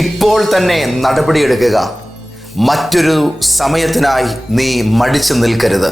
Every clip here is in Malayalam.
ഇപ്പോൾ തന്നെ നടപടിയെടുക്കുക മറ്റൊരു സമയത്തിനായി നീ മടിച്ചു നിൽക്കരുത്.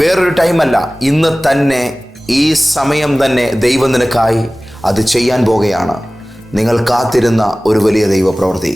വേറൊരു ടൈമല്ല ഇന്ന് തന്നെ ഈ സമയം തന്നെ ദൈവം നിനക്കായി അത് ചെയ്യാൻ പോകുകയാണ് നിങ്ങൾ കാത്തിരുന്ന ഒരു വലിയ ദൈവപ്രവൃത്തി.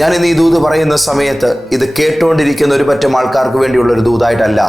ഞാൻ ഇന്ന് ഈ ദൂത് പറയുന്ന സമയത്ത് ഇത് കേട്ടുകൊണ്ടിരിക്കുന്ന ഒരു പറ്റം ആൾക്കാർക്ക് വേണ്ടിയുള്ള ഒരു ദൂതായിട്ടല്ല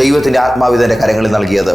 ദൈവത്തിന്റെ ആത്മാവിതന്റെ കരങ്ങളിൽ നൽകിയത്.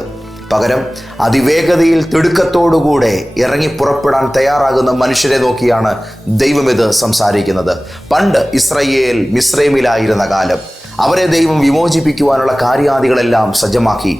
പകരം അതിവേഗതയിൽ തിടുക്കത്തോടുകൂടെ ഇറങ്ങി പുറപ്പെടാൻ തയ്യാറാകുന്ന മനുഷ്യരെ നോക്കിയാണ് ദൈവം ഇത് സംസാരിക്കുന്നത്. പണ്ട് ഇസ്രയേൽ മിശ്രൈമിലായിരുന്ന കാലം അവരെ ദൈവം വിമോചിപ്പിക്കുവാനുള്ള കാര്യാദികളെല്ലാം സജ്ജമാക്കി.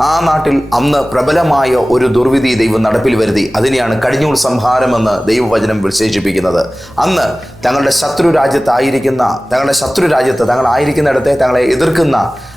ആ നാട്ടിൽ അന്ന് പ്രബലമായ ഒരു ദുർവിധി ദൈവം നടപ്പിൽ വരുത്തി. അതിനെയാണ് കടിഞ്ഞൂൾ സംഹാരമെന്ന് ദൈവവചനം വിശേഷിപ്പിക്കുന്നത്. അന്ന് തങ്ങളുടെ ശത്രു രാജ്യത്തായിരിക്കുന്ന തങ്ങളുടെ ശത്രു രാജ്യത്ത് തങ്ങളായിരിക്കുന്നിടത്തെ തങ്ങളെ എതിർക്കുന്ന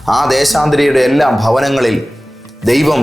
ആ ദേശാന്തരിയുടെ എല്ലാം ഭവനങ്ങളിൽ ദൈവം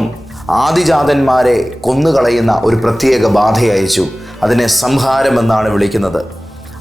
ആദിജാതന്മാരെ കൊന്നുകളയുന്ന ഒരു പ്രത്യേക ബാധയയച്ചു അതിനെ സംഹാരം എന്നാണ് വിളിക്കുന്നത്.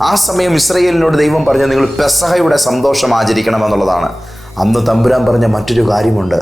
ആ സമയം ഇസ്രയേലിനോട് ദൈവം പറഞ്ഞ നിങ്ങൾ പെസഹയുടെ സന്തോഷം ആചരിക്കണം എന്നുള്ളതാണ്. അന്ന് തമ്പുരാൻ പറഞ്ഞ മറ്റൊരു കാര്യമുണ്ട്.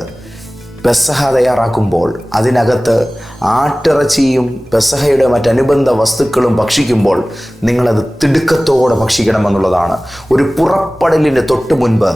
പെസഹ തയ്യാറാക്കുമ്പോൾ അതിനകത്ത് ആട്ടിറച്ചിയും പെസഹയുടെ മറ്റനുബന്ധ വസ്തുക്കളും ഭക്ഷിക്കുമ്പോൾ നിങ്ങളത് തിടുക്കത്തോടെ ഭക്ഷിക്കണമെന്നുള്ളതാണ് ഒരു പുറപ്പെടലിന്റെ തൊട്ട് മുൻപ്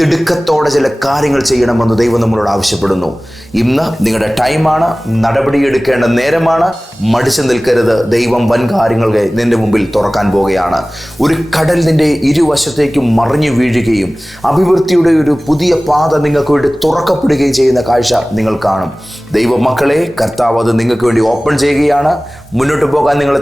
തിടുക്കത്തോടെ ചില കാര്യങ്ങൾ ചെയ്യണമെന്ന് ദൈവം നമ്മളോട് ആവശ്യപ്പെടുന്നു. ഇന്ന് നിങ്ങളുടെ ടൈമാണ് നടപടിയെടുക്കേണ്ട നേരമാണ്. മടിച്ചു നിൽക്കരുത്. ദൈവം വൻ കാര്യങ്ങൾ നിന്റെ മുമ്പിൽ തുറക്കാൻ പോവുകയാണ്. ഒരു കടൽ നിന്റെ ഇരുവശത്തേക്കും മറിഞ്ഞു വീഴുകയും അഭിവൃദ്ധിയുടെ ഒരു പുതിയ പാത നിങ്ങൾക്ക് വേണ്ടി തുറക്കപ്പെടുകയും ചെയ്യുന്ന കാഴ്ച നിങ്ങൾ കാണും. ദൈവ മക്കളെ കർത്താവ് അത് നിങ്ങൾക്ക് വേണ്ടി ഓപ്പൺ ചെയ്യുകയാണ്. മുന്നോട്ട് പോകാൻ നിങ്ങൾ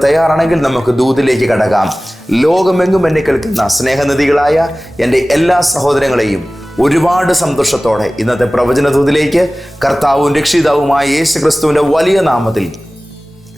തയ്യാറാണെങ്കിൽ നമുക്ക് ദൂതിലേക്ക് കടക്കാം. ലോകമെങ്ങും എന്നെ കേൾക്കുന്ന സ്നേഹനിധികളായ എന്റെ എല്ലാ സഹോദരങ്ങളെയും ഒരുപാട് സന്തോഷത്തോടെ ഇന്നത്തെ പ്രവചന ദൂതിലേക്ക് കർത്താവും രക്ഷിതാവുമായ യേശു ക്രിസ്തുവിന്റെ വലിയ നാമത്തിൽ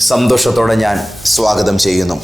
സന്തോഷത്തോടെ ഞാൻ സ്വാഗതം ചെയ്യുന്നു.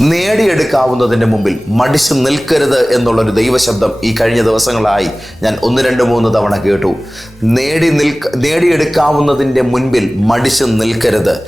നേടിയെടുക്കാവുന്നതിന്റെ മുമ്പിൽ മടിച്ചു നിൽക്കരുത് എന്നുള്ളൊരു ദൈവശബ്ദം ഈ കഴിഞ്ഞ ദിവസങ്ങളായി ഞാൻ ഒന്ന് രണ്ട് മൂന്ന് തവണ കേട്ടു. നേടി നിൽക്ക നേടിയെടുക്കാവുന്നതിന്റെ മുൻപിൽ മടിച്ചു നിൽക്കരുത്.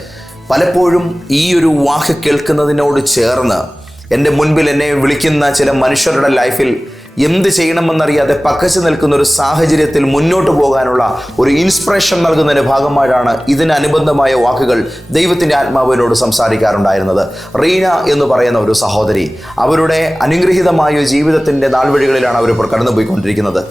പലപ്പോഴും ഈ ഒരു വാക്ക് കേൾക്കുന്നതിനോട് ചേർന്ന് എന്റെ മുൻപിൽ എന്നെ വിളിക്കുന്ന ചില മനുഷ്യരുടെ ലൈഫിൽ എന്ത് ചെയ്യണമെന്നറിയാതെ പക്കച്ചു നിൽക്കുന്ന ഒരു സാഹചര്യത്തിൽ മുന്നോട്ട് പോകാനുള്ള ഒരു ഇൻസ്പിറേഷൻ നൽകുന്നതിന്റെ ഭാഗമായിട്ടാണ് ഇതിനനുബന്ധമായ വാക്കുകൾ ദൈവത്തിന്റെ ആത്മാവിനോട് സംസാരിക്കാറുണ്ടായിരുന്നത്. റീന എന്ന് പറയുന്ന ഒരു സഹോദരി അവരുടെ അനുഗ്രഹീതമായ ജീവിതത്തിന്റെ നാൾവഴികളിലാണ് അവർ കടന്നുപോയിക്കൊണ്ടിരിക്കുന്നത്.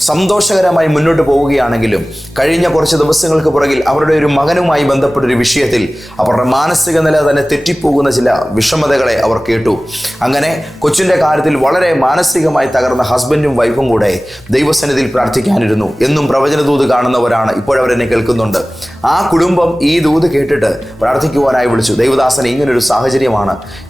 സന്തോഷകരമായി മുന്നോട്ട് പോവുകയാണെങ്കിലും കഴിഞ്ഞ കുറച്ച് ദിവസങ്ങൾക്ക് പുറകിൽ അവരുടെ ഒരു മകനുമായി ബന്ധപ്പെട്ട ഒരു വിഷയത്തിൽ അവരുടെ മാനസിക നില തന്നെ തെറ്റിപ്പോകുന്ന ചില വിഷമതകളെ അവർ കേട്ടു. അങ്ങനെ കൊച്ചിന്റെ കാര്യത്തിൽ വളരെ മാനസികമായി തകർന്ന ഹസ്ബൻഡും വൈഫും കൂടെ ദൈവസന്നിധിയിൽ പ്രാർത്ഥിക്കാനിരുന്നു. എന്നും പ്രവചന ദൂത് കാണുന്നവരാണ് ഇപ്പോഴവരെന്നെ കേൾക്കുന്നുണ്ട്. ആ കുടുംബം ഈ ദൂത് കേട്ടിട്ട് പ്രാർത്ഥിക്കുവാനായി വിളിച്ചു. ദൈവദാസൻ ഇങ്ങനൊരു സാഹചര്യമാണ്.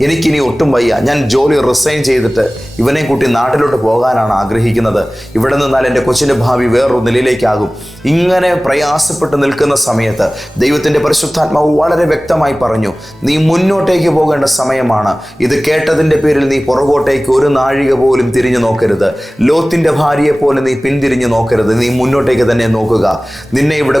എനിക്കിനി ഒട്ടും വയ്യ. ഞാൻ ജോലി റിസൈൻ ചെയ്തിട്ട് ഇവനെ കൂട്ടി നാട്ടിലോട്ട് പോകാനാണ് ആഗ്രഹിക്കുന്നത്. ഇവിടെ നിന്നാൽ എന്റെ കൊച്ചിന്റെ ഭാവി വേറൊരു നിലയിലേക്കാകും. ഇങ്ങനെ പ്രയാസപ്പെട്ട് നിൽക്കുന്ന സമയത്ത് ദൈവത്തിന്റെ പരിശുദ്ധാത്മാവ് വളരെ വ്യക്തമായി പറഞ്ഞു നീ മുന്നോട്ടേക്ക് പോകേണ്ട സമയമാണ്. ഇത് കേട്ടതിന്റെ പേരിൽ നീ പുറകോട്ടേക്ക് ഒരു നാഴിക പോലും തിരിഞ്ഞു നോക്കരുത്. ലോത്തിന്റെ ഭാര്യയെ പോലെ നീ പിന്തിരിഞ്ഞ് നോക്കരുത്. നീ മുന്നോട്ടേക്ക് തന്നെ നോക്കുക. നിന്നെ ഇവിടെ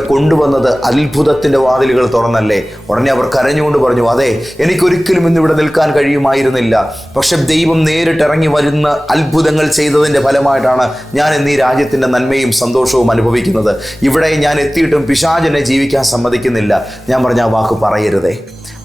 കൊണ്ടുവന്നത് അത്ഭുതത്തിന്റെ വാതിലുകൾ തുറന്നല്ലേ? ഉടനെ അവർ കരഞ്ഞുകൊണ്ട് പറഞ്ഞു അതെ എനിക്കൊരിക്കലും ഇന്ന് ഇവിടെ നിൽക്കാൻ കഴിയുമായിരുന്നില്ല. പക്ഷെ ദൈവം നേരിട്ട് ഇറങ്ങി വരുന്ന അത്ഭുതങ്ങൾ ചെയ്തതിന്റെ ഫലമായിട്ടാണ് ഞാൻ ഇന്ന് ഈ രാജ്യത്തിന്റെ നന്മയും സന്തോഷവും അനുഭവിക്കുന്നത്. ഇവിടെ ഞാൻ എത്തിയിട്ടും പിശാചനെ ജീവിക്കാൻ സമ്മതിക്കുന്നില്ല. ഞാൻ പറഞ്ഞ ആ വാക്ക് പറയരുതേ.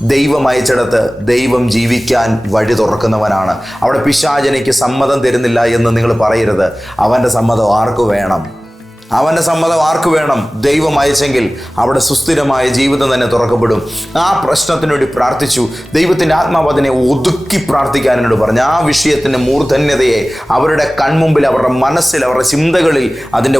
ദൈവം അയച്ചിടത്ത് ദൈവം ജീവിക്കാൻ വഴി തുറക്കുന്നവനാണ്. അവിടെ പിശാചനയ്ക്ക് സമ്മതം തരുന്നില്ല എന്ന് നിങ്ങൾ പറയരുത്. അവന്റെ സമ്മതം ആർക്ക് വേണം? അവന്റെ സമ്മതം ആർക്ക് വേണം? ദൈവം അയച്ചെങ്കിൽ അവിടെ സുസ്ഥിരമായ ജീവിതം തന്നെ തുറക്കപ്പെടും. ആ പ്രശ്നത്തിന് പ്രാർത്ഥിച്ചു. ദൈവത്തിന്റെ ആത്മാവ് അതിനെ ഒതുക്കി പ്രാർത്ഥിക്കാൻ എന്നോട് പറഞ്ഞു. ആ വിഷയത്തിന്റെ മൂർധന്യതയെ അവരുടെ കൺമുമ്പിൽ അവരുടെ മനസ്സിൽ അവരുടെ ചിന്തകളിൽ അതിന്റെ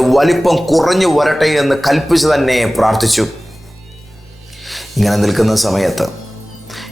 വലിപ്പം കുറഞ്ഞു വരട്ടെ എന്ന് കൽപ്പിച്ച് തന്നെ പ്രാർത്ഥിച്ചു. ഇങ്ങനെ നിൽക്കുന്ന സമയത്ത്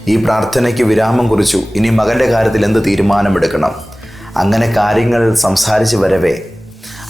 ഈ പ്രാർത്ഥനയ്ക്ക് വിരാമം കുറിച്ചു. ഇനി മകന്റെ കാര്യത്തിൽ എന്ത് തീരുമാനമെടുക്കണം? അങ്ങനെ കാര്യങ്ങൾ സംസാരിച്ച് വരവേ.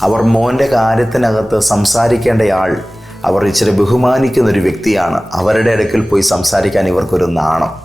അവർ മോന്റെ കാര്യത്തിനകത്ത് സംസാരിക്കേണ്ടയാൾ അവർ ഇച്ചിരി ബഹുമാനിക്കുന്ന ഒരു വ്യക്തിയാണ്. അവരുടെ അടുക്കൽ പോയി സംസാരിക്കാൻ ഇവർക്കൊരു നാണം.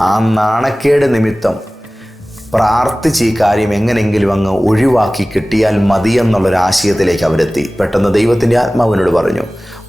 ആ നാണക്കേട് നിമിത്തം പ്രാർത്ഥിച്ച് ഈ കാര്യം എങ്ങനെയെങ്കിലും അങ്ങ് ഒഴിവാക്കി കിട്ടിയാൽ മതി എന്നുള്ളൊരു ആശയത്തിലേക്ക് അവരെത്തി. പെട്ടെന്ന് ദൈവത്തിന്റെ ആത്മാവിനോട് പറഞ്ഞു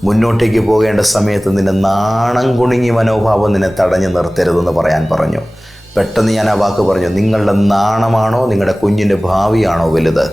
മുന്നോട്ടേക്ക് പോകേണ്ട സമയത്ത് നിന്നെ നാണം കുണുങ്ങി മനോഭാവം നിന്നെ തടഞ്ഞു നിർത്തരുതെന്ന് പറയാൻ പറഞ്ഞു. പെട്ടെന്ന് ഞാൻ ആ വാക്ക് പറഞ്ഞു നിങ്ങളുടെ നാണമാണോ? നിങ്ങളുടെ കുഞ്ഞിന്റെ ഭാവിയാണോ വലുത്?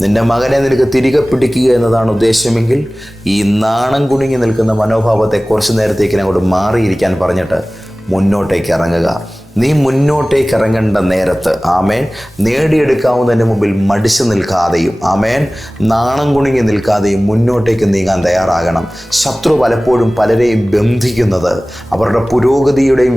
നിന്റെ മകനെ നിനക്ക് തിരികെ പിടിക്കുക എന്നതാണ് ഉദ്ദേശമെങ്കിൽ ഈ നാണം കുണുങ്ങി നിൽക്കുന്ന മനോഭാവത്തെ കുറച്ച് നേരത്തേക്ക് അങ്ങോട്ട് മാറിയിരിക്കാൻ പറഞ്ഞിട്ട് മുന്നോട്ടേക്ക് ഇറങ്ങുക. നീ മുന്നോട്ടേക്ക് ഇറങ്ങേണ്ട നേരത്ത് ആമേൻ. നേടിയെടുക്കാവുന്നതിന് മുമ്പിൽ മടിച്ചു നിൽക്കാതെയും ആമേൻ. നാണം കുണുങ്ങി നിൽക്കാതെയും മുന്നോട്ടേക്ക് നീങ്ങാൻ തയ്യാറാകണം. ശത്രു പലപ്പോഴും പലരെയും ബന്ധിക്കുന്നത് അവരുടെ പുരോഗതിയുടെയും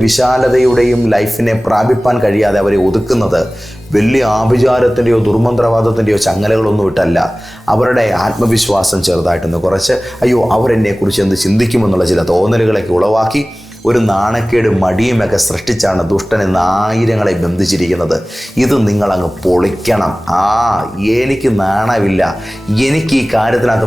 വിശാലതയുടെയും ലൈഫിനെ പ്രാപിപ്പാൻ കഴിയാതെ അവരെ ഒതുക്കുന്നത് വലിയ ആഭിചാരത്തിന്റെയോ ദുർമന്ത്രവാദത്തിന്റെയോ ചങ്ങലകളൊന്നും ഇട്ടല്ല. അവരുടെ ആത്മവിശ്വാസം ചെറുതായിട്ടൊന്ന് കുറച്ച് അയ്യോ അവരെന്നെക്കുറിച്ച് എന്ത് ചിന്തിക്കുമെന്നുള്ള ചില തോന്നലുകളൊക്കെ ഉളവാക്കി ഒരു നാണക്കേട് മടിയുമൊക്കെ സൃഷ്ടിച്ചാണ് ദുഷ്ടൻ എന്ന ആയിരങ്ങളെ ബന്ധിച്ചിരിക്കുന്നത്. ഇത് നിങ്ങൾ അങ്ങ് പൊളിക്കണം. ആ എനിക്ക് നാണവില്ല എനിക്ക് ഈ കാര്യത്തിനകത്ത്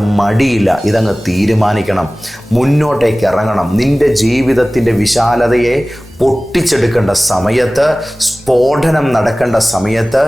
മടിയില്ല. ഇതങ്ങ് തീരുമാനിക്കണം. മുന്നോട്ടേക്ക് ഇറങ്ങണം. നിന്റെ ജീവിതത്തിന്റെ വിശാലതയെ പൊട്ടിച്ചെടുക്കേണ്ട സമയത്ത് സ്ഫോടനം നടക്കേണ്ട സമയത്ത്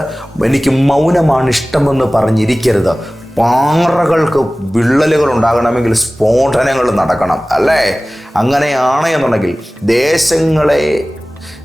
എനിക്ക് മൗനമാണ് ഇഷ്ടമെന്ന് പറഞ്ഞിരിക്കരുത്. പാറകൾക്ക് വിള്ളലുകൾ ഉണ്ടാകണമെങ്കിൽ സ്ഫോടനങ്ങൾ നടക്കണം. അല്ലേ? അങ്ങനെയാണ് എന്നുണ്ടെങ്കിൽ ദേശങ്ങളെ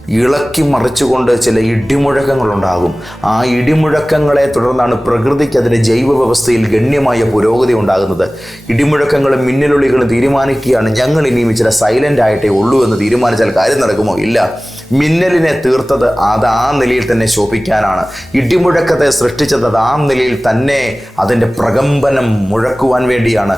ഇളക്കി മറിച്ചുകൊണ്ട് ചില ഇടിമുഴക്കങ്ങളുണ്ടാകും. ആ ഇടിമുഴക്കങ്ങളെ തുടർന്നാണ് പ്രകൃതിക്ക് അതിന്റെ ജൈവ വ്യവസ്ഥയിൽ ഗണ്യമായ പുരോഗതി ഉണ്ടാകുന്നത്. ഇടിമുഴക്കങ്ങളും മിന്നലുള്ളികളും തീരുമാനിക്കുകയാണ്. ഞങ്ങൾ ഇനിയും ചില സൈലന്റ് ആയിട്ടേ ഉള്ളൂ എന്ന് തീരുമാനിച്ചാൽ കാര്യം നടക്കുമോ? ഇല്ല. മിന്നലിനെ തീർത്തത് അത് ആ നിലയിൽ തന്നെ ശോഭിക്കാനാണ്. ഇടിമുഴക്കത്തെ സൃഷ്ടിച്ചത് അത് ആ നിലയിൽ തന്നെ അതിന്റെ പ്രകമ്പനം മുഴക്കുവാൻ വേണ്ടിയാണ്.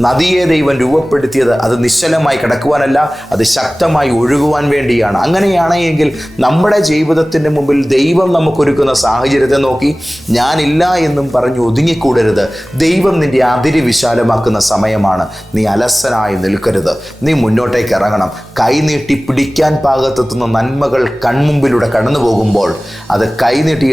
നദിയെ ദൈവം രൂപപ്പെടുത്തിയത് അത് നിശ്ചലമായി കിടക്കുവാനല്ല അത് ശക്തമായി ഒഴുകുവാൻ വേണ്ടിയാണ്. അങ്ങനെയാണെങ്കിൽ നമ്മുടെ ജീവിതത്തിന്റെ മുമ്പിൽ ദൈവം നമുക്കൊരുക്കുന്ന സാഹചര്യത്തെ നോക്കി ഞാനില്ല എന്നും പറഞ്ഞ് ഒതുങ്ങിക്കൂടരുത്. ദൈവം നിന്റെ അതിരി വിശാലമാക്കുന്ന സമയമാണ്. നീ അലസനായി നിൽക്കരുത്. നീ മുന്നോട്ടേക്ക് ഇറങ്ങണം. കൈനീട്ടി പിടിക്കാൻ പാകത്തെത്തുന്ന നന്മകൾ കൺമുമ്പിലൂടെ കടന്നു പോകുമ്പോൾ അത് കൈനീട്ടി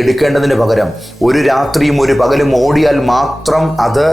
എടുക്കേണ്ടതിന് പകരം ഒരു രാത്രിയും ഒരു പകലും ഓടിയാൽ മാത്രം അത്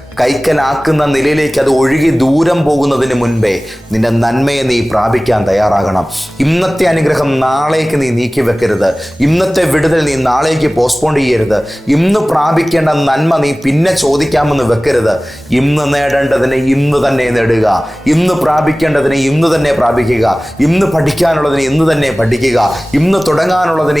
കൈക്കലാക്കുന്ന നിലയിലേക്ക് അത് ഒഴുകി ദൂരം പോകുന്നതിന് മുൻപേ നിന്റെ നന്മയെ നീ പ്രാപിക്കാൻ തയ്യാറാകണം. ഇന്നത്തെ അനുഗ്രഹം നാളേക്ക് നീ നീക്കി വെക്കരുത്. ഇന്നത്തെ വിടുതൽ നീ നാളേക്ക് പോസ്റ്റ്പോൺ ചെയ്യരുത്. ഇന്ന് പ്രാപിക്കേണ്ട നന്മ നീ പിന്നെ ചോദിക്കാമെന്ന് വെക്കരുത്. ഇന്ന് നേടേണ്ടതിനെ ഇന്ന് തന്നെ നേടുക. ഇന്ന് പ്രാപിക്കേണ്ടതിനെ ഇന്ന് തന്നെ പ്രാപിക്കുക. ഇന്ന് പഠിക്കാനുള്ളതിനെ ഇന്ന് തന്നെ പഠിക്കുക. ഇന്ന് തുടങ്ങാനുള്ളതിനെ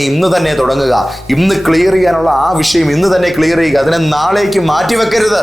ഇന്ന് തന്നെ തുടങ്ങുക. ഇന്ന് ക്ലിയർ ചെയ്യാനുള്ള ആ വിഷയം ഇന്ന് തന്നെ ക്ലിയർ ചെയ്യുക. അതിനെ നാളേക്ക് മാറ്റി വെക്കരുത്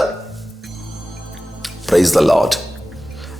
പ്രൈസ് ദ ലോഡ്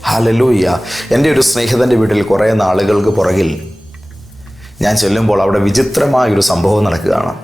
ഹലലൂയ്യ എന്റെ ഒരു സ്നേഹിതന്റെ വീട്ടിൽ കുറേ നാളുകൾക്ക് പുറകിൽ ഞാൻ ചെല്ലുമ്പോൾ അവിടെ വിചിത്രമായൊരു സംഭവം നടക്കുകയാണ്.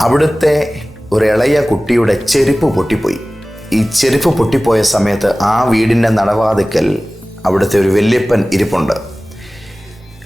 അവിടുത്തെ ഒരു ഇളയ കുട്ടിയുടെ ചെരുപ്പ് പൊട്ടിപ്പോയി. ഈ ചെരുപ്പ് പൊട്ടിപ്പോയ സമയത്ത് ആ വീടിന്റെ നടവാതിക്കൽ അവിടുത്തെ ഒരു വല്യപ്പൻ ഇരിപ്പുണ്ട്.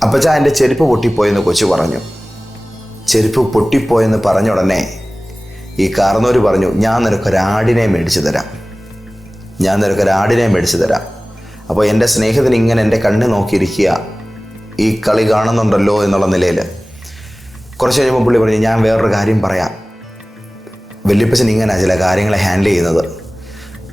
അപ്പച്ചാ എന്റെ ചെരുപ്പ് പൊട്ടിപ്പോയെന്ന് കൊച്ചു പറഞ്ഞു. ചെരുപ്പ് പൊട്ടിപ്പോയെന്ന് പറഞ്ഞ ഉടനെ ഈ കാർന്നോര് പറഞ്ഞു ഞാൻ നിനക്കൊരാടിനെ മേടിച്ചു തരാം. ഞാൻ നിനക്ക് ഒരാടിനെ മേടിച്ചു തരാം. അപ്പോൾ എന്റെ സ്നേഹിതൻ ഇങ്ങനെ എന്റെ കണ്ണ് നോക്കിയിരിക്കുക. ഈ കളി കാണുന്നുണ്ടല്ലോ എന്നുള്ള നിലയിൽ. കുറച്ച് കഴിയുമ്പോൾ പുള്ളി പറഞ്ഞു ഞാൻ വേറൊരു കാര്യം പറയാം. വല്യപ്പച്ചൻ ഇങ്ങനെ ചില കാര്യങ്ങളെ ഹാൻഡിൽ ചെയ്യുന്നത്.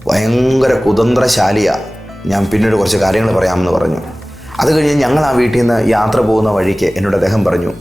ഭയങ്കര കുതന്ത്രശാലിയാണ് ഞാൻ പിന്നീട് കുറച്ച് കാര്യങ്ങൾ പറയാമെന്ന് പറഞ്ഞു. അത് കഴിഞ്ഞ് ഞങ്ങൾ ആ വീട്ടിൽ നിന്ന് യാത്ര പോകുന്ന വഴിക്ക് എന്നോട് അദ്ദേഹം പറഞ്ഞു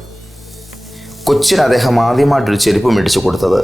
കൊച്ചിന് അദ്ദേഹം ആദ്യമായിട്ടൊരു ചെരുപ്പ് മേടിച്ചു കൊടുത്തത്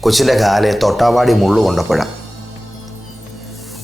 കൊച്ചിന്റെ കാലെ തൊട്ടാവാടി മുള്ളു കൊണ്ടപ്പോഴാണ്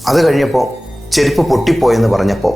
അത് കഴിഞ്ഞപ്പോൾ ചെരുപ്പ് പൊട്ടിപ്പോയെന്ന് പറഞ്ഞപ്പോൾ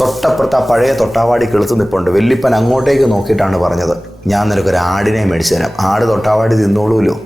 തൊട്ടപ്പുറത്ത് ആ പഴയ തൊട്ടാവാടി കിളുത്ത് നിൽപ്പുണ്ട് വെല്ലിപ്പൻ അങ്ങോട്ടേക്ക് നോക്കിയിട്ടാണ് പറഞ്ഞത്. ഞാൻ നിനക്കൊരു ആടിനെ മേടിച്ചു ആട് തൊട്ടാവാടി തിന്നോളൂല്ലോ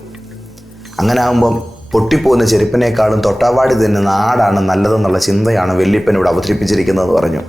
അങ്ങനെ ആകുമ്പം പൊട്ടിപ്പോകുന്ന ചെരുപ്പിനേക്കാളും തൊട്ടാവാടി തിന്നുന്ന ആടാണ് നല്ലതെന്നുള്ള ചിന്തയാണ് വെല്ലിപ്പൻ ഇവിടെ അവതരിപ്പിച്ചിരിക്കുന്നതെന്ന് പറഞ്ഞു.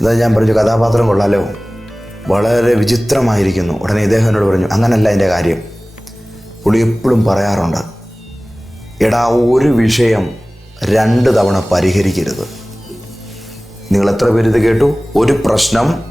അതാ ഞാൻ പറഞ്ഞു കഥാപാത്രം കൊള്ളാലോ? വളരെ വിചിത്രമായിരിക്കുന്നു. ഉടനെ ഇദ്ദേഹം എന്നോട് പറഞ്ഞു അങ്ങനല്ല എന്റെ കാര്യം. പുള്ളി എപ്പോഴും പറയാറുണ്ട് എടാ ഒരു വിഷയം രണ്ട് തവണ പരിഹരിക്കരുത്. നിങ്ങൾ എത്ര പേര് ഇത് കേട്ടു? ഒരു പ്രശ്നം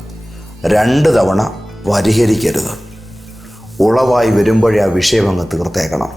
രണ്ട് തവണ പരിഹരിക്കരുത്. ഉളവായി വരുമ്പോഴേ ആ വിഷയം അങ്ങ് തീർത്തേക്കണം.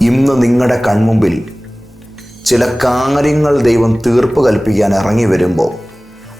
ഇന്ന് നിങ്ങളുടെ കൺമുമ്പിൽ ചില കാര്യങ്ങൾ ദൈവം തീർപ്പ് കൽപ്പിക്കാൻ ഇറങ്ങി വരുമ്പോൾ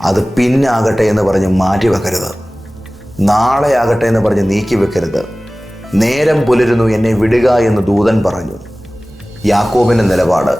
അത് പിന്നാകട്ടെ എന്ന് പറഞ്ഞ് മാറ്റി വെക്കരുത്. നാളെ ആകട്ടെ എന്ന് പറഞ്ഞ് നീക്കി വെക്കരുത്. നേരം പുലരുന്നു എന്നെ വിടുക എന്ന് ദൂതൻ പറഞ്ഞു. യാക്കോബിന്റെ നിലപാട്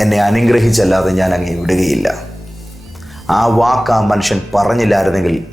എന്നെ അനുഗ്രഹിച്ചല്ലാതെ ഞാൻ അങ്ങേ വിടുകയില്ല ആ വാക്ക് ആ മനുഷ്യൻ പറഞ്ഞില്ലായിരുന്നെങ്കിൽ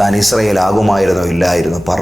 താൻ ഇസ്രയേൽ ആകുമായിരുന്നോ ഇല്ലായിരുന്നു പറ.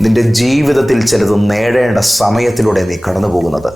നിന്റെ ജീവിതത്തിൽ ചിലത് നേടേണ്ട സമയത്തിലൂടെ നീ കടന്നു പോകുന്നത്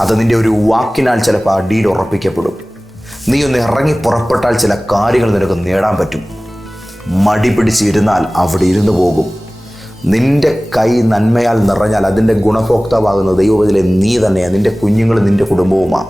അത് നിന്റെ ഒരു വാക്കിനാൽ ചിലപ്പോൾ ആ ഡീൽ ഉറപ്പിക്കപ്പെടും. നീ ഒന്ന് ഇറങ്ങി പുറപ്പെട്ടാൽ ചില കാര്യങ്ങൾ നിനക്ക് നേടാൻ പറ്റും. മടി പിടിച്ചിരുന്നാൽ അവിടെ ഇരുന്നു പോകും. നിന്റെ കൈ നന്മയാൽ നിറഞ്ഞാൽ അതിന്റെ ഗുണഭോക്താവാകുന്ന ദൈവത്തിലെ നീ തന്നെയാണ് നിന്റെ കുഞ്ഞുങ്ങൾ നിന്റെ കുടുംബവുമാണ്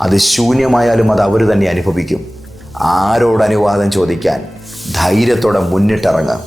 അത് ശൂന്യമായാലും അത് അവർ തന്നെ അനുഭവിക്കും. ആരോട് അനുവാദം ചോദിക്കാൻ ധൈര്യത്തോടെ മുന്നിട്ടിറങ്ങുക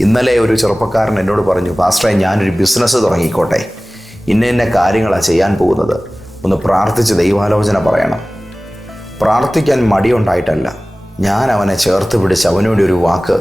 ഇന്നലെ ഒരു ചെറുപ്പക്കാരൻ എന്നോട് പറഞ്ഞു പാസ്റ്ററെ ഞാനൊരു ബിസിനസ് തുടങ്ങിക്കോട്ടെ. ഇന്ന ഇന്ന കാര്യങ്ങളാണ് ചെയ്യാൻ പോകുന്നത്. ഒന്ന് പ്രാർത്ഥിച്ച് ദൈവാലോചന പറയണം. പ്രാർത്ഥിക്കാൻ മടിയുണ്ടായിട്ടല്ല. ഞാൻ അവനെ ചേർത്ത് പിടിച്ച് അവനോട് ഒരു വാക്ക്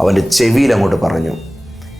അവന്റെ ചെവിയിൽ അങ്ങോട്ട് പറഞ്ഞു.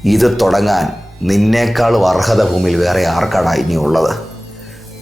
ഇത് തുടങ്ങാൻ നിന്നേക്കാളും അർഹത ഭൂമിയിൽ വേറെ ആർക്കാടാ ഉള്ളത്?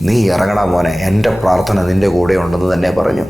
നീ ഇറങ്ങണം മോനെ എന്റെ പ്രാർത്ഥന നിന്റെ കൂടെ ഉണ്ടെന്ന് തന്നെ പറഞ്ഞു.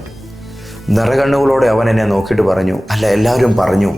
നിറകണ്ണുകളോടെ അവൻ എന്നെ നോക്കിയിട്ട് പറഞ്ഞു അല്ല എല്ലാവരും പറഞ്ഞു.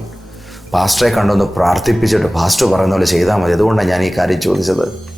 പാസ്റ്ററെ കണ്ടൊന്ന് പ്രാർത്ഥിപ്പിച്ചിട്ട് പാസ്റ്റർ പറയുന്ന പോലെ ചെയ്താൽ മതി. അതുകൊണ്ടാണ് ഞാൻ ഈ കാര്യം ചോദിച്ചത്.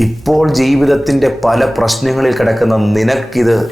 ഇപ്പോൾ ജീവിതത്തിന്റെ പല പ്രശ്നങ്ങളിൽ കിടക്കുന്ന നിനക്കിത്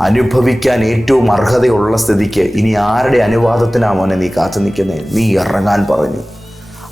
അനുഭവിക്കാൻ ഏറ്റവും അർഹതയുള്ള സ്ഥിതിക്ക് ഇനി ആരുടെ അനുവാദത്തിനാ മോനെ നീ കാത്തു നിൽക്കുന്നേ? നീ ഇറങ്ങാൻ പറഞ്ഞു.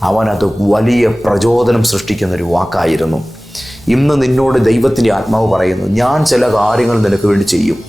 അവനത് വലിയ പ്രചോദനം സൃഷ്ടിക്കുന്ന ഒരു വാക്കായിരുന്നു. ഇന്ന് നിന്നോട് ദൈവത്തിന്റെ ആത്മാവ് പറയുന്നു ഞാൻ ചില കാര്യങ്ങൾ നിനക്ക് വേണ്ടി ചെയ്യും.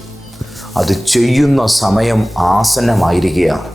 അത് ചെയ്യുന്ന സമയം ആസന്നമായിരിക്കുകയാണ്.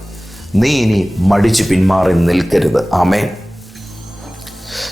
നീ ഇനി മടിച്ച് പിന്മാറി നിൽക്കരുത്. ആമേ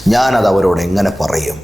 ഞാനത് അവരോട് എങ്ങനെ പറയും?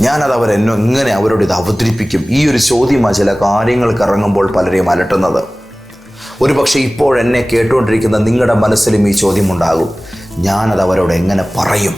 ഞാനത് അവരെന്നെ എങ്ങനെ അവരോട് ഇത് അവതരിപ്പിക്കും? ഈ ഒരു ചോദ്യമാണ് ചില കാര്യങ്ങൾക്ക് ഇറങ്ങുമ്പോൾ പലരെയും അലട്ടുന്നത്. ഒരു പക്ഷേ ഇപ്പോൾ എന്നെ കേട്ടുകൊണ്ടിരിക്കുന്ന നിങ്ങളുടെ മനസ്സിലും ഈ ചോദ്യമുണ്ടാകും. ഞാനത് അവരോട് എങ്ങനെ പറയും?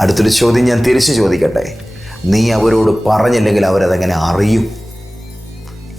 അടുത്തൊരു ചോദ്യം ഞാൻ തിരിച്ചു ചോദിക്കട്ടെ. നീ അവരോട് പറഞ്ഞില്ലെങ്കിൽ അവരതെങ്ങനെ അറിയും?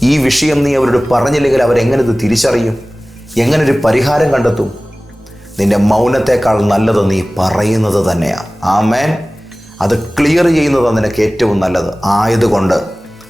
ഈ വിഷയം നീ അവരോട് പറഞ്ഞില്ലെങ്കിൽ അവരെങ്ങനെ ഇത് തിരിച്ചറിയും? എങ്ങനെ ഒരു പരിഹാരം കണ്ടെത്തും? നിന്റെ മൗനത്തെക്കാൾ നല്ലത് നീ പറയുന്നത് തന്നെയാണ് ആമേൻ. അത് ക്ലിയർ ചെയ്യുന്നതാണ് നിനക്ക് ഏറ്റവും നല്ലത്. ആയതുകൊണ്ട്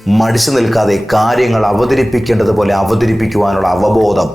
മടിച്ചു നിൽക്കാതെ കാര്യങ്ങൾ അവതരിപ്പിക്കേണ്ടതുപോലെ അവതരിപ്പിക്കുവാനുള്ള അവബോധം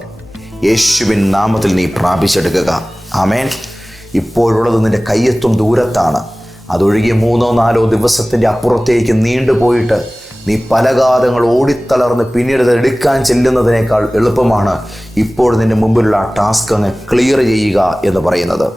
യേശുവിൻ നാമത്തിൽ നീ പ്രാപിച്ചെടുക്കുക. ആമേൻ. ഇപ്പോഴുള്ളത് നിന്റെ കയ്യെത്തും ദൂരത്താണ്. അതൊഴികെ മൂന്നോ നാലോ ദിവസത്തിന്റെ അപ്പുറത്തേക്ക് നീണ്ടുപോയിട്ട് നീ പലകാതങ്ങൾ ഓടിത്തളർന്ന് പിന്നീട് എടുക്കാൻ ചെല്ലുന്നതിനേക്കാൾ എളുപ്പമാണ് ഇപ്പോൾ നിന്റെ മുമ്പിലുള്ള ആ ടാസ്ക് അങ്ങ് ക്ലിയർ ചെയ്യുക എന്ന് പറയുന്നത്.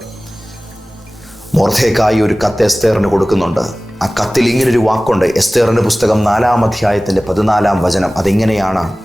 മോർദ്ധേക്കായി ഒരു കത്ത് എസ്തേറിന് കൊടുക്കുന്നുണ്ട്. ആ കത്തിൽ ഇങ്ങനൊരു വാക്കുണ്ട്. എസ്തേറിന്റെ പുസ്തകം നാലാം അധ്യായത്തിന്റെ പതിനാലാം വചനം. അതിങ്ങനെയാണ്?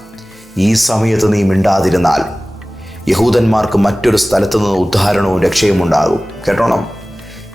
ഈ സമയത്ത് നീ മിണ്ടാതിരുന്നാൽ യഹൂദന്മാർക്ക് മറ്റൊരു സ്ഥലത്തു നിന്ന് ഉദ്ധാരണവും രക്ഷയും ഉണ്ടാകും. കേട്ടോണം?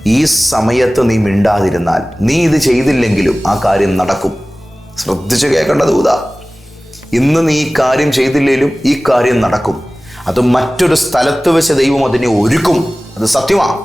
ഈ സമയത്ത് നീ മിണ്ടാതിരുന്നാൽ നീ ഇത് ചെയ്തില്ലെങ്കിലും ആ കാര്യം നടക്കും. ശ്രദ്ധിച്ച് കേൾക്കേണ്ടത് ഊതാ ഇന്ന് നീ ഈ കാര്യം ചെയ്തില്ലെങ്കിലും ഈ കാര്യം നടക്കും. അത് മറ്റൊരു സ്ഥലത്ത് വെച്ച് ദൈവം അതിനെ ഒരുക്കും. അത് സത്യമാണ്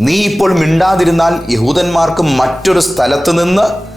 നീ ഇപ്പോൾ മിണ്ടാതിരുന്നാൽ യഹൂദന്മാർക്ക് മറ്റൊരു സ്ഥലത്ത് നിന്ന്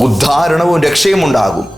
ഉദ്ധാരണവും രക്ഷയും ഉണ്ടാകും.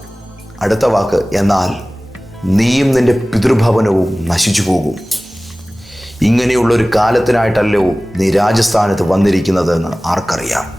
അടുത്ത വാക്ക് എന്നാൽ നീയും നിന്റെ പിതൃഭവനവും നശിച്ചു പോകും. ഇങ്ങനെയുള്ള ഒരു കാലത്തിനായിട്ടല്ലോ നീ രാജസ്ഥാനത്ത് വന്നിരിക്കുന്നതെന്ന് ആർക്കറിയാം?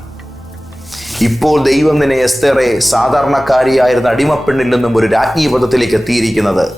ഇപ്പോൾ ദൈവം നിന്നെ എസ്തേറെ സാധാരണക്കാരിയായിരുന്ന അടിമപ്പെണ്ണിൽ നിന്നും ഒരു രാജ്ഞി പദത്തിലേക്ക് എത്തിയിരിക്കുന്നത്.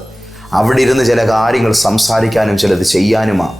അവിടെ ഇരുന്ന് ചില കാര്യങ്ങൾ സംസാരിക്കാനും ചിലത് ചെയ്യാനുമാണ്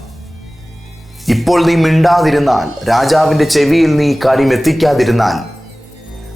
ഇപ്പോൾ നീ മിണ്ടാതിരുന്നാൽ രാജാവിന്റെ ചെവിയിൽ നീ കാര്യം എത്തിക്കാതിരുന്നാൽ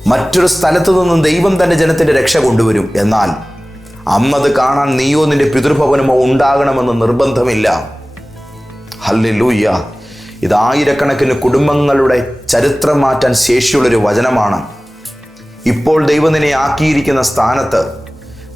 മറ്റൊരു സ്ഥലത്തു നിന്നും ദൈവം തന്റെ ജനത്തിന്റെ രക്ഷ കൊണ്ടുവരും. എന്നാൽ അന്നത് കാണാൻ നീയോ നിന്റെ പിതൃഭവനമോ ഉണ്ടാകണമെന്ന് നിർബന്ധമില്ല. ഹല്ലേലൂയ്യ. ഇത് ആയിരക്കണക്കിന് കുടുംബങ്ങളുടെ ചരിത്രം മാറ്റാൻ ശേഷിയുള്ളൊരു വചനമാണ്. ഇപ്പോൾ ദൈവനിനെ ആക്കിയിരിക്കുന്ന സ്ഥാനത്ത്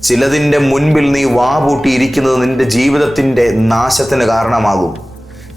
ചിലതിന്റെ മുൻപിൽ നീ വാ പൂട്ടിയിരിക്കുന്നത് നിന്റെ ജീവിതത്തിന്റെ നാശത്തിന് കാരണമാകും.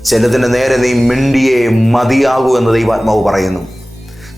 ചിലതിന് നേരെ നീ മിണ്ടിയേ മതിയാകൂ എന്ന് ദൈവാത്മാവ് പറയുന്നു.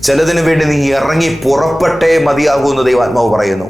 ചിലതിനു വേണ്ടി നീ ഇറങ്ങി പുറപ്പെട്ടേ മതിയാകൂ എന്ന് ദൈവാത്മാവ് പറയുന്നു.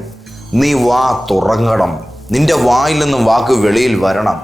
നീ വാ തുറങ്ങണം. നിന്റെ വായിൽ നിന്നും വാക്ക് വെളിയിൽ വരണം.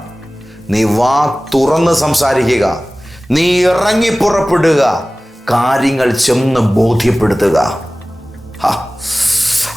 നീ വാ തുറന്ന് സംസാരിക്കുക. നീ ഇറങ്ങി പുറപ്പെടുക. കാര്യങ്ങൾ ചെന്ന് ബോധ്യപ്പെടുത്തുക.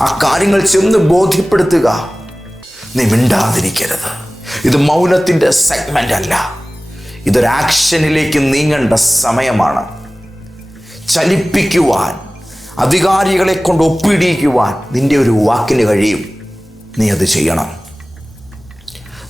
ആ കാര്യങ്ങൾ ചെന്ന് ബോധ്യപ്പെടുത്തുക. നീ മിണ്ടാതിരിക്കരുത്. ഇത് മൗനത്തിന്റെ സെഗ്മെന്റ് അല്ല. ഇതൊരു ആക്ഷനിലേക്ക് നീങ്ങേണ്ട സമയമാണ്. ചലിപ്പിക്കുവാൻ അധികാരികളെ കൊണ്ട് ഒപ്പിടിയിക്കുവാൻ നിന്റെ ഒരു വാക്കിന് കഴിയും. നീ അത് ചെയ്യണം.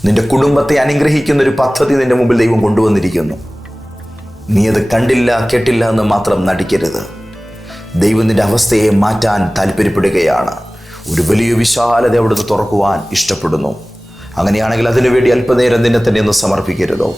നിന്റെ കുടുംബത്തെ അനുഗ്രഹിക്കുന്ന ഒരു പദ്ധതി നിന്റെ മുമ്പിൽ ദൈവം കൊണ്ടുവന്നിരിക്കുന്നു. നീ അത് കണ്ടില്ല കേട്ടില്ല എന്ന് മാത്രം നടിക്കരുത്. ദൈവം നിന്റെ അവസ്ഥയെ മാറ്റാൻ താല്പര്യപ്പെടുകയാണ്. ഒരു വലിയ വിശാലത അവിടുന്ന് തുറക്കുവാൻ ഇഷ്ടപ്പെടുന്നു. അങ്ങനെയാണെങ്കിൽ അതിനുവേണ്ടി അല്പനേരം നിന്നെ തന്നെ ഒന്ന് സമർപ്പിക്കരുതോ?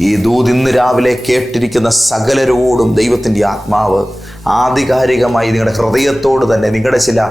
ഈ ദൂത് ഇന്ന് രാവിലെ കേട്ടിരിക്കുന്ന സകലരോടും ദൈവത്തിന്റെ ആത്മാവ് ആധികാരികമായി നിങ്ങളുടെ ഹൃദയത്തോട് തന്നെ നിങ്ങളുടെ ചില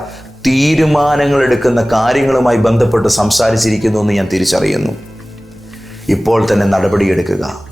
തീരുമാനങ്ങൾ എടുക്കുന്ന കാര്യങ്ങളുമായി ബന്ധപ്പെട്ട് സംസാരിച്ചിരിക്കുന്നു എന്ന് ഞാൻ തിരിച്ചറിയുന്നു. ഇപ്പോൾ തന്നെ നടപടിയെടുക്കുക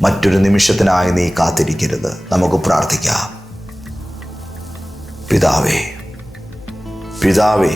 മറ്റൊരു നിമിഷത്തിനായി നീ കാത്തിരിക്കരുത്. നമുക്ക് പ്രാർത്ഥിക്കാം. പിതാവേ പിതാവേ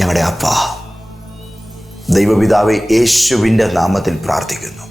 ഞങ്ങളുടെ അപ്പ ദൈവപിതാവെ യേശുവിന്റെ നാമത്തിൽ പ്രാർത്ഥിക്കുന്നു.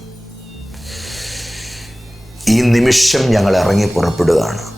ഈ നിമിഷം ഞങ്ങൾ ഇറങ്ങി പുറപ്പെടുകയാണ്.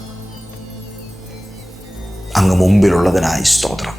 അങ്ങ് മുമ്പിലുള്ളതിനായി സ്തോത്രം.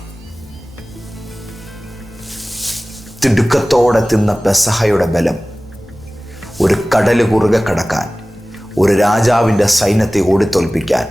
തിടുക്കത്തോടെ തിന്ന പെസഹയുടെ ബലം ഒരു കടൽ കുറുകെ കടക്കാൻ ഒരു രാജാവിന്റെ സൈന്യത്തെ ഓടിത്തോൽപ്പിക്കാൻ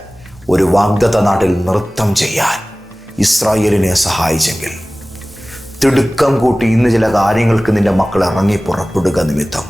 ഒരു വാഗ്ദത്ത നാട്ടിൽ നൃത്തം ചെയ്യാൻ ഇസ്രായേലിനെ സഹായിച്ചെങ്കിൽ തിടുക്കം കൂട്ടി ഇന്ന് ചില കാര്യങ്ങൾക്ക് നിന്റെ മക്കൾ ഇറങ്ങി പുറപ്പെടുക നിമിത്തം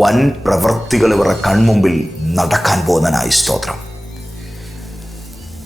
വൻ പ്രവൃത്തികൾ ഇവരുടെ കൺമുമ്പിൽ നടക്കാൻ പോകുന്നതിനായി സ്തോത്രം.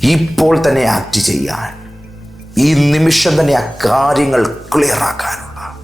ഇപ്പോൾ തന്നെ ആക്ട് ചെയ്യാൻ ഈ നിമിഷം തന്നെ ആ കാര്യങ്ങൾ ക്ലിയർ ആക്കാനുള്ള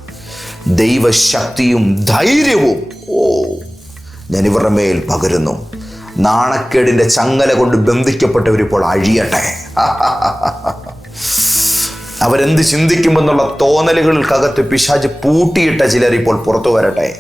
ദൈവശക്തിയും ധൈര്യവും ഓ ഞാൻ ഇവരുടെ മേൽ പകരുന്നു. നാണക്കേടിന്റെ ചങ്ങല കൊണ്ട് ബന്ധിക്കപ്പെട്ടവരിപ്പോൾ അഴിയട്ടെ. അവരെന്ത് ചിന്തിക്കുമെന്നുള്ള തോന്നലുകൾക്കകത്ത് പിശാജ് പൂട്ടിയിട്ട ചിലർ ഇപ്പോൾ പുറത്തു വരട്ടെ.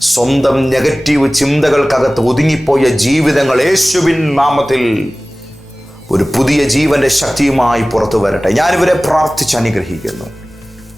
സ്വന്തം നെഗറ്റീവ് ചിന്തകൾക്കകത്ത് ഒതുങ്ങിപ്പോയ ജീവിതങ്ങൾ യേശുവിൻ നാമത്തിൽ ഒരു പുതിയ ജീവന്റെ ശക്തിയുമായി പുറത്തു വരട്ടെ. ഞാനിവരെ പ്രാർത്ഥിച്ച് അനുഗ്രഹിക്കുന്നു.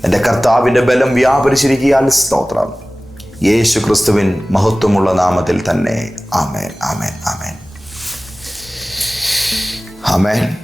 എന്റെ കർത്താവിന്റെ ബലം വ്യാപരിച്ചിരിക്കിയാൽ സ്തോത്രം. യേശു ക്രിസ്തുവിൻ മഹത്വമുള്ള നാമത്തിൽ തന്നെ. ആമേൻ ആമേൻ ആമേൻ. ആമേൻ.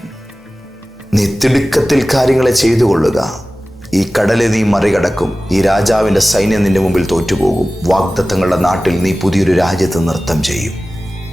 നീ തിടുക്കത്തിൽ കാര്യങ്ങളെ ചെയ്തു കൊള്ളുക ഈ കടലെ നീ മറികടക്കും. ഈ രാജാവിന്റെ സൈന്യം നിന്റെ മുമ്പിൽ തോറ്റുപോകും. വാഗ്ദത്തങ്ങളുടെ നാട്ടിൽ നീ പുതിയൊരു രാജ്യത്ത് നൃത്തം ചെയ്യും.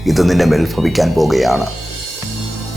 ഇത് നിന്റെ മേൽ ഭവിക്കാൻ പോകുകയാണ്.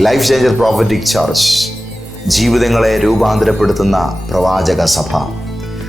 ലൈഫ് ചേഞ്ചർ പ്രോഫറ്റിക് ചർച്ച് ജീവിതങ്ങളെ രൂപാന്തരപ്പെടുത്തുന്ന പ്രവാചക സഭ.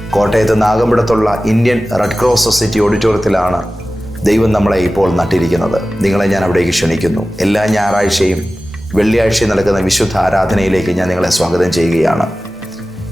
കോട്ടയത്ത് നാഗമ്പടത്തുള്ള ഇന്ത്യൻ റെഡ് ക്രോസ് സൊസൈറ്റി ഓഡിറ്റോറിയത്തിലാണ് ദൈവം നമ്മളെ ഇപ്പോൾ നട്ടിരിക്കുന്നത്. നിങ്ങളെ ഞാൻ അവിടേക്ക് ക്ഷണിക്കുന്നു. എല്ലാ ഞായറാഴ്ചയും വെള്ളിയാഴ്ചയും നടക്കുന്ന വിശുദ്ധ ആരാധനയിലേക്ക് ഞാൻ നിങ്ങളെ സ്വാഗതം ചെയ്യുകയാണ്.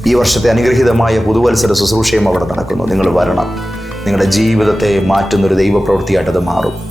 ഈ വർഷത്തെ അനുഗ്രഹീതമായ പുതുവത്സര ശുശ്രൂഷയും അവിടെ നടക്കുന്നു. നിങ്ങൾ വരണം. നിങ്ങളുടെ ജീവിതത്തെ മാറ്റുന്നൊരു ദൈവപ്രവൃത്തിയായിട്ട് അത് മാറും.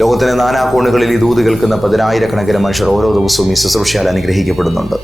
ലോകത്തിലെ നാനാകോണുകളിൽ ഈ ദൂത് കേൾക്കുന്ന പതിനായിരക്കണക്കിന് മനുഷ്യർ ഓരോ ദിവസവും ഈ ശുശ്രൂഷയാൽ അനുഗ്രഹിക്കപ്പെടുന്നുണ്ട്.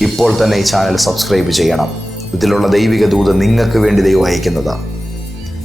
ഇപ്പോൾ തന്നെ ഈ ചാനൽ സബ്സ്ക്രൈബ് ചെയ്യണം. ഇതിലുള്ള ദൈവിക ദൂത് നിങ്ങൾക്ക് വേണ്ടി ദൈവം അയക്കുന്നതാണ്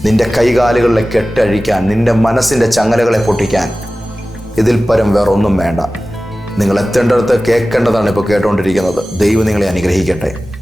നിന്റെ കൈകാലുകളിലെ കെട്ടഴിക്കാൻ നിന്റെ മനസ്സിന്റെ ചങ്ങലകളെ പൊട്ടിക്കാൻ ഇതിൽ പരം വേറൊന്നും വേണ്ട. നിങ്ങൾ എത്തേണ്ടടുത്ത് കേൾക്കേണ്ടതാണ് ഇപ്പോൾ കേട്ടുകൊണ്ടിരിക്കുന്നത് ദൈവം നിങ്ങളെ അനുഗ്രഹിക്കട്ടെ.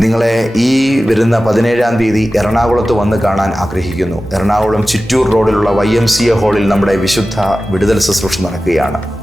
നിങ്ങളെ ഈ വരുന്ന പതിനേഴാം തീയതി എറണാകുളത്ത് വന്ന് കാണാൻ ആഗ്രഹിക്കുന്നു. എറണാകുളം ചിറ്റൂർ റോഡിലുള്ള വൈ എം സി എ ഹാളിൽ നമ്മുടെ വിശുദ്ധ വിടുതൽ ശുശ്രൂഷ നടക്കുകയാണ്.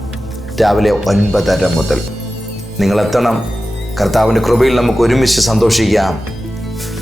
രാവിലെ ഒൻപതര മുതൽ. നിങ്ങളെത്തണം. കർത്താവിന്റെ കൃപയിൽ നമുക്ക് ഒരുമിച്ച് സന്തോഷിക്കാം.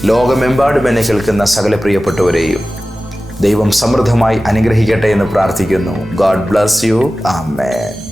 ലോകമെമ്പാടും എന്നെ കേൾക്കുന്ന സകല പ്രിയപ്പെട്ടവരെയും ദൈവം സമൃദ്ധമായി അനുഗ്രഹിക്കട്ടെ എന്ന് പ്രാർത്ഥിക്കുന്നു. God bless you. ആമേൻ.